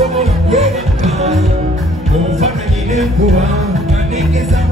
usobola kwerekana obufaananyi n'enkuba anengezama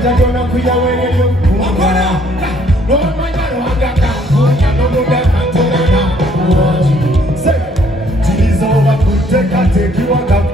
Kwanza jona kuya wele yo. Kungana Lord my God wakaka Kunya no muda kantorana. Say Tizo wakuteka teki wakaka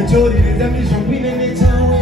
ekyoliriza mishokwinene kyawe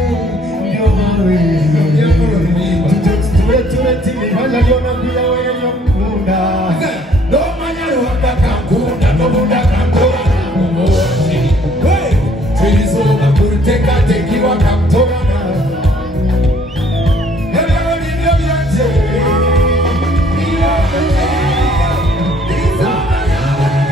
nyomawe tutetuletiibanja